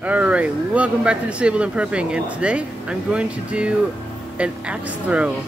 Alright, welcome back to Disabled and Prepping, and today I'm going to do an axe throw.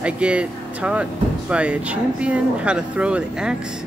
I get taught by a champion how to throw the axe,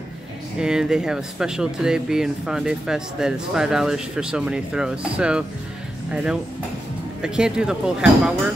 and they have a special today being Fonde Fest that is $5 for so many throws. So, I don't, I can't do the whole half hour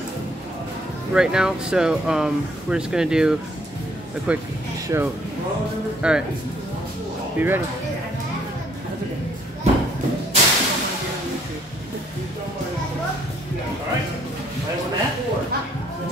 right now, so um, we're just going to do a quick show. Alright, be ready.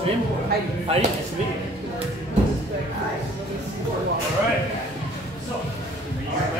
Jim? Heidi. Heidi, nice to meet you. All right. So, right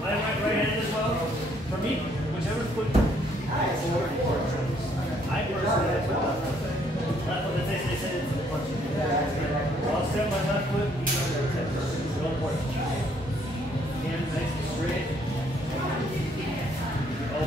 My right, right hand as well. For me, whichever foot forward.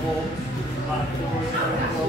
Elbow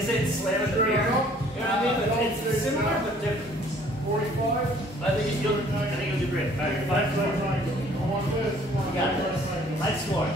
they say it's slamming the beer. You know what I mean? But it's similar but different. Forty-five. I think you'll. I think you'll do great. All right, five four. You got this. Light score.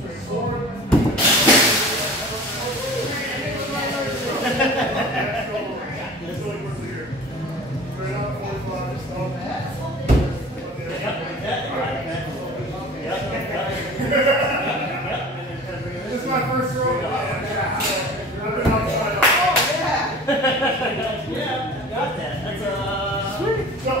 All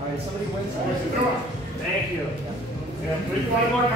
right, somebody wins. Thank you. Yeah, three, more.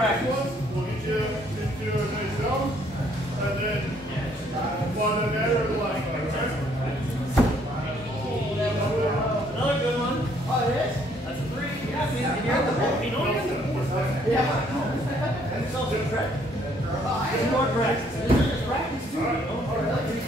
We'll get you into a nice zone, and then or the? Another good one. Oh? That's three. Yeah, ball. Yeah. That's also correct. Two more practice. And then there's practice too, you know?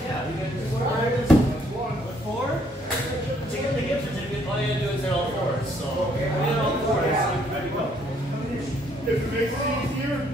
Yeah, you get two more practice. With four, to get the gift certificate, all you gotta do is hit all fours. So, we hit all fours, to go. If it makes it easier,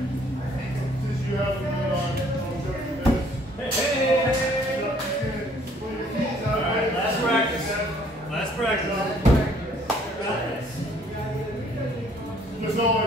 since you have on, on certain minutes, Hey, hey! you can put your feet out. Alright, last practice. Last practice. Got this. Just know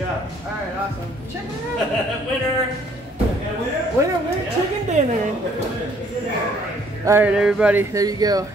Job. Alright, awesome. Check it out. winner! Yeah, winner? Winner, winner, chicken dinner. All right, everybody, there you go.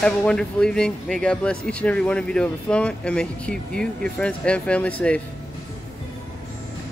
Have a wonderful evening. May God bless each and every one of you to overflowing, and may He keep you, your friends, and family safe.